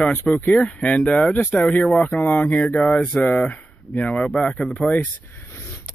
Time Spook here, and uh, just out here walking along here, guys. Uh, you know, out back of the place,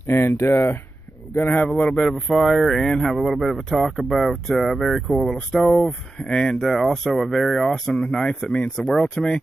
and uh, we're gonna have a little bit of a fire and have a little bit of a talk about uh, a very cool little stove, and uh, also a very awesome knife that means the world to me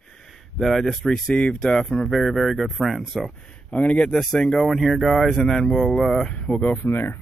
that I just received uh, from a very very good friend. So I'm gonna get this thing going here, guys, and then we'll uh, we'll go from there.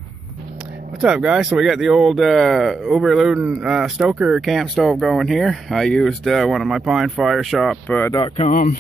What's up guys? So we got the old uh, Uberleben uh, Stoker camp stove going here. I used uh, one of my pinefireshop.com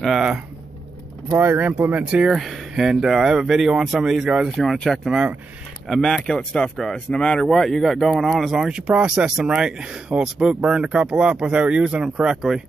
uh, uh, fire implements here and uh, I have a video on some of these guys if you want to check them out. Immaculate stuff guys. No matter what you got going on as long as you process them right. Old Spook burned a couple up without using them correctly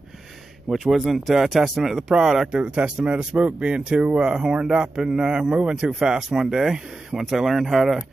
which wasn't a testament to the product, it was a testament to Spook being too uh, horned up and uh, moving too fast one day. Once I learned how to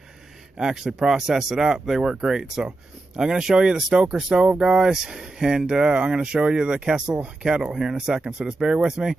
actually process it up, they work great. So I'm going to show you the Stoker stove, guys, and uh, I'm going to show you the Kessel kettle here in a second. So just bear with me.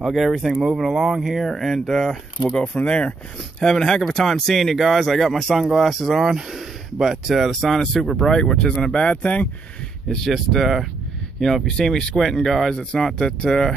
I'll get everything moving along here, and uh, we'll go from there. Having a heck of a time seeing you guys. I got my sunglasses on, but uh, the sun is super bright, which isn't a bad thing. It's just uh, you know, if you see me squinting, guys, it's not that, uh,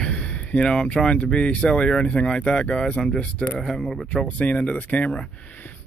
you know, I'm trying to be silly or anything like that, guys. I'm just uh, having a little bit of trouble seeing into this camera.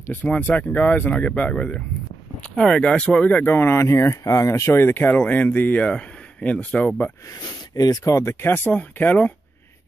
Just one second, guys, and I'll get back with you. All right, guys, so what we got going on here, uh, I'm going to show you the kettle and the, uh, and the stove, but it is called the Kessel kettle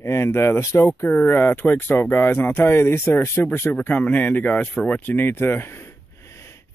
and uh, the Stoker uh, twig stove, guys. And I'll tell you, these are super, super come in handy, guys, for what you need to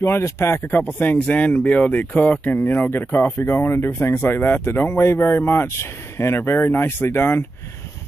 you want to just pack a couple things in and be able to cook and you know get a coffee going and do things like that that don't weigh very much and are very nicely done.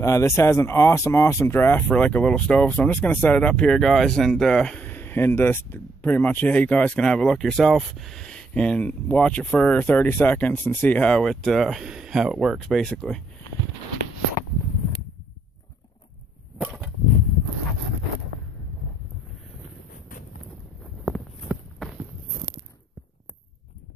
Uh, this has an awesome awesome draft for like a little stove so i'm just going to set it up here guys and uh, and uh, pretty much yeah, you guys can have a look yourself and watch it for 30 seconds and see how it uh, how it works basically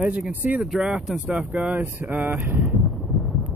as you can see the draft and stuff guys uh,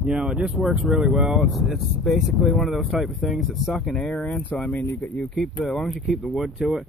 you know it just works really well. It's, it's basically one of those type of things that sucking air in so I mean you, you keep the as long as you keep the wood to it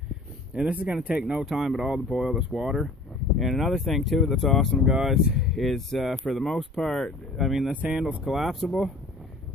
and this is going to take no time at all to boil this water. And another thing too that's awesome guys is uh, for the most part I mean this handle's collapsible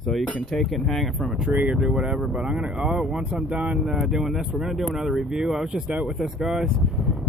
so you can take it and hang it from a tree or do whatever but I'm gonna oh once I'm done uh, doing this we're gonna do another review. I was just out with this guys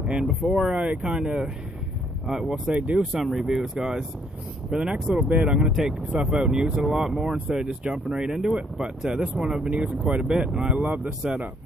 and before I kind of uh, we'll say do some reviews guys. For the next little bit I'm going to take stuff out and use it a lot more instead of just jumping right into it but uh, this one I've been using quite a bit and I love the setup.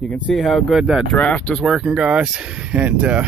You can see how good that draft is working guys and uh,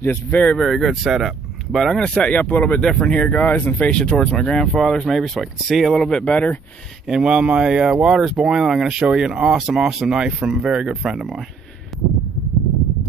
just very very good setup but I'm going to set you up a little bit different here, guys, and face you towards my grandfather's maybe so I can see a little bit better. And while my uh, water's boiling, I'm going to show you an awesome, awesome knife from a very good friend of mine.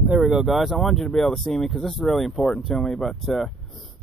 There we go, guys. I wanted you to be able to see me because this is really important to me. But uh,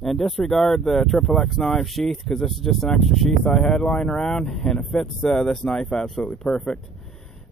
And disregard the Triple X knife sheath because this is just an extra sheath I had lying around. And it fits uh, this knife absolutely perfect.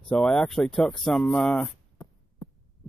So I actually took some uh,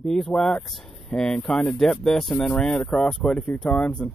beeswax and kind of dipped this and then ran it across quite a few times and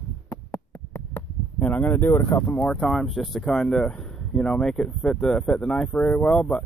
and I'm going to do it a couple more times just to kind of you know make it fit the fit the knife very well but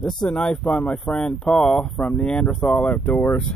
this is a knife by my friend Paul from Neanderthal Outdoors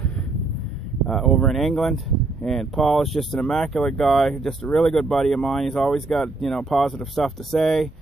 uh, over in England. And Paul is just an immaculate guy just a really good buddy of mine. He's always got you know positive stuff to say.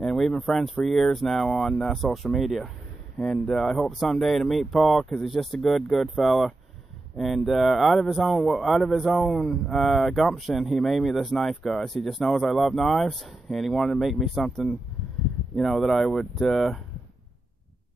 And we've been friends for years now on uh, social media. And uh, I hope someday to meet Paul because he's just a good good fella and uh, out of his own out of his own uh, gumption he made me this knife guys. He just knows I love knives and he wanted to make me something you know that I would uh,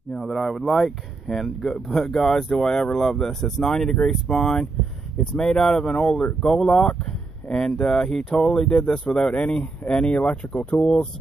you know that I would like. And guys do I ever love this. It's 90 degree spine. It's made out of an older Golok and uh, he totally did this without any any electrical tools.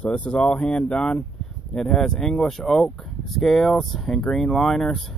So this is all hand done. It has English oak scales and green liners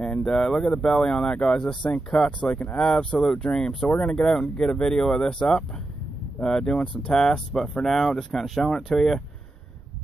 and uh, look at the belly on that, guys. This thing cuts like an absolute dream. So we're going to get out and get a video of this up, uh, doing some tasks. But for now, just kind of showing it to you.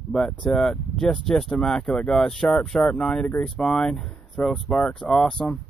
But uh, just, just immaculate, guys. Sharp, sharp 90 degree spine. Throw sparks, awesome.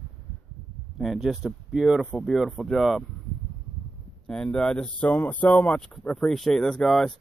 And just a beautiful, beautiful job. And I just so, so much appreciate this, guys.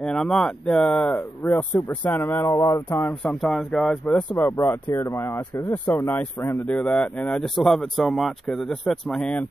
And I'm not uh, real super sentimental a lot of the time, sometimes, guys, but this about brought a tear to my eyes because it's just so nice for him to do that. And I just love it so much because it just fits my hand.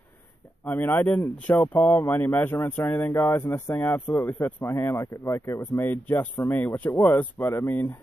I mean, I didn't show Paul any measurements or anything, guys, and this thing absolutely fits my hand like it, like it was made just for me, which it was, but I mean,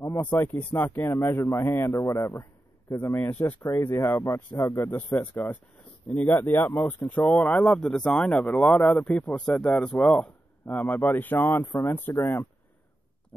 almost like he snuck in and measured my hand or whatever. Because, I mean, it's just crazy how much, how good this fits, guys. And you got the utmost control, and I love the design of it. A lot of other people have said that as well. Uh, my buddy Sean from Instagram,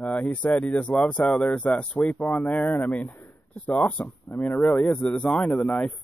uh, he said he just loves how there's that sweep on there, and I mean, just awesome. I mean, it really is the design of the knife.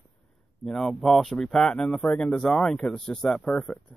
You know, Paul should be patenting the friggin' design because it's just that perfect.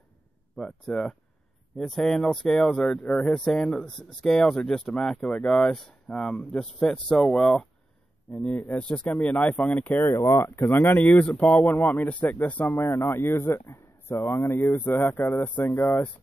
But uh, his handle scales are, or his hand scales are just immaculate, guys. Um, just fits so well. And you, it's just going to be a knife I'm going to carry a lot because I'm going to use it. Paul wouldn't want me to stick this somewhere and not use it. So I'm going to use the heck out of this thing, guys.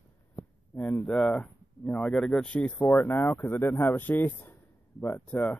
And, uh, you know, I got a good sheath for it now because I didn't have a sheath. But uh,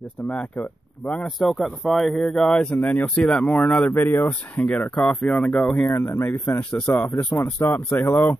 just immaculate. But I'm going to stoke up the fire here, guys, and then you'll see that more in other videos and get our coffee on the go here and then maybe finish this off. I just want to stop and say hello.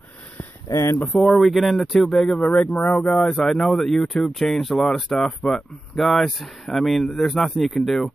And before we get into too big of a rigmarole, guys, I know that YouTube changed a lot of stuff, but guys, I mean, there's nothing you can do.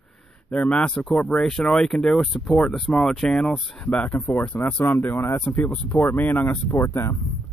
They're a massive corporation. All you can do is support the smaller channels back and forth, and that's what I'm doing. I had some people support me, and I'm going to support them.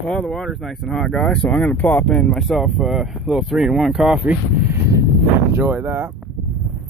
Well, the water's nice and hot, guys, so I'm going to plop in myself a little three-in-one coffee and enjoy that.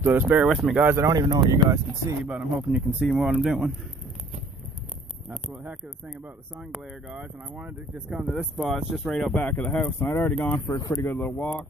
So just bear with me, guys. I don't even know what you guys can see, but I'm hoping you can see what I'm doing. That's what the heck of the thing about the sun glare, guys. And I wanted to just come to this spot. It's just right up back of the house. And I'd already gone for a pretty good little walk.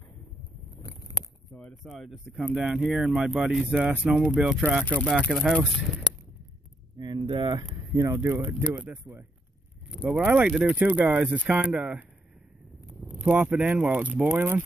So I decided just to come down here in my buddy's uh, snowmobile track out back of the house. And, uh, you know, do it, do it this way. But what I like to do too, guys, is kind of plop it in while it's boiling.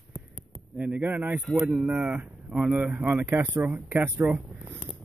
And you got a nice wooden, uh, on the, on the Kestrel, Kestrel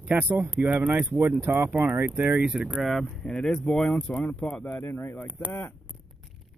Kessel. You have a nice wooden top on it right there, easy to grab. And it is boiling, so I'm going to plop that in right like that.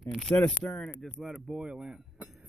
And instead of stirring it, just let it boil in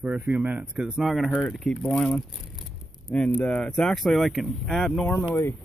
for a few minutes because it's not going to hurt to keep boiling. And uh, it's actually like an abnormally,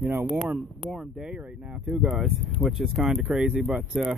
you know, warm warm day right now too, guys, which is kind of crazy. But, uh,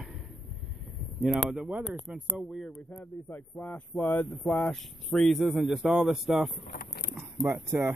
you know, the weather's been so weird. We've had these like flash floods, flash freezes, and just all this stuff. But, uh,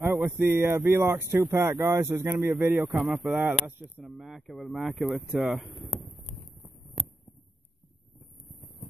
out with the uh, Velox 2-pack, guys. There's going to be a video coming up of that. That's just an immaculate, immaculate uh,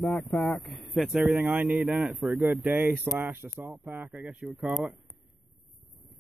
backpack. Fits everything I need in it for a good day slash assault pack, I guess you would call it.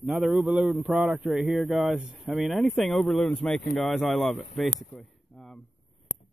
Another Uberleben product right here, guys. I mean, anything Uberleben's making, guys, I love it, basically.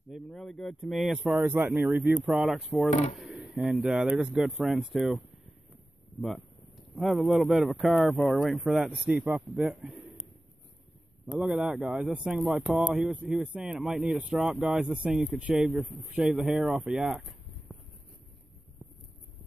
They've been really good to me as far as letting me review products for them. And uh, they're just good friends, too. But I have a little bit of a carve while we're waiting for that to steep up a bit. But look at that, guys. This thing by Paul, he was he was saying it might need a strop, guys. This thing you could shave your shave the hair off a yak.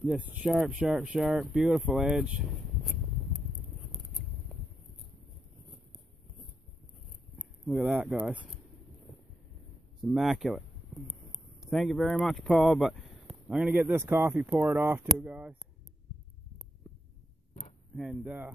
Just sharp, sharp, sharp, beautiful edge. Look at that, guys. It's immaculate. Thank you very much, Paul, but I'm going to get this coffee poured off too, guys. And uh,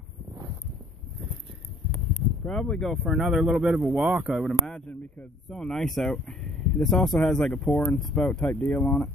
probably go for another little bit of a walk I would imagine because it's so nice out. This also has like a pour and spout type deal on it.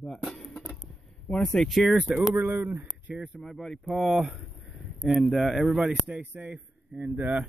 But I want to say cheers to Uberleben cheers to my buddy Paul and uh, everybody stay safe and uh,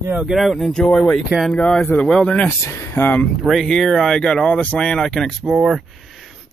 you know get out and enjoy what you can guys of the wilderness um, right here I got all this land I can explore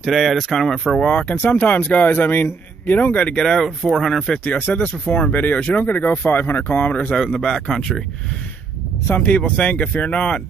today I just kind of went for a walk. And sometimes, guys, I mean, you don't got to get out 450. I said this before in videos. You don't got to go 500 kilometers out in the backcountry. Some people think if you're not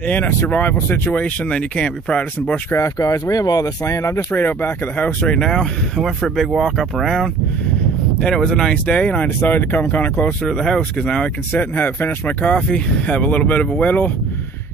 in a survival situation, then you can't be practicing bushcraft, guys. We have all this land. I'm just right out back of the house right now. I went for a big walk up around. And it was a nice day, and I decided to come kind of closer to the house because now I can sit and have finish my coffee, have a little bit of a whittle,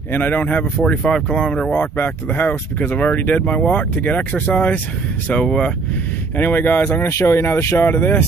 and I don't have a 45 kilometer walk back to the house because I've already did my walk to get exercise. So uh, anyway, guys, I'm going to show you another shot of this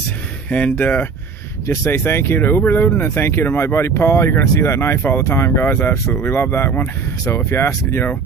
and uh, just say thank you to Uberleben and thank you to my buddy Paul. You're going to see that knife all the time, guys. I absolutely love that one. So if you ask, you know,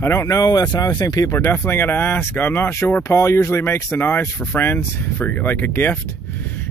I don't know. That's another thing people are definitely going to ask. I'm not sure. Paul usually makes the knives for friends for like a gift.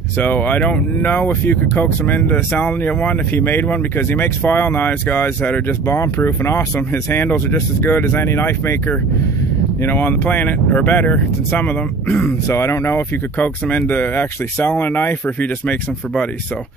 So I don't know if you could coax him into selling you one if he made one because he makes file knives, guys, that are just bomb proof and awesome. His handles are just as good as any knife maker, you know, on the planet or better than some of them. so I don't know if you could coax him into actually selling a knife or if he just makes them for buddies. So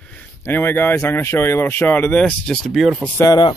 anyway, guys, I'm going to show you a little shot of this. Just a beautiful setup.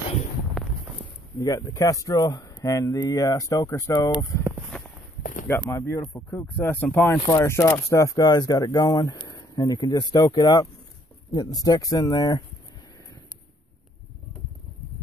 You got the Kestrel and the uh, Stoker stove. Got my beautiful Kuksa, some pine fire shop stuff, guys. Got it going and you can just stoke it up get the sticks in there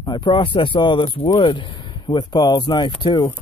I process all this wood with Paul's knife too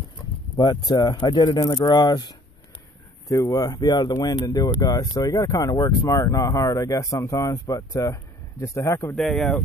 but uh, I did it in the garage to uh, be out of the wind and do it guys so you got to kind of work smart not hard I guess sometimes but uh, just a heck of a day out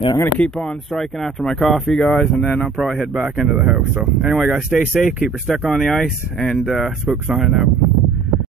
and I'm gonna keep on striking after my coffee guys and then I'll probably head back into the house. So anyway guys stay safe keep your stick on the ice and uh, spook signing out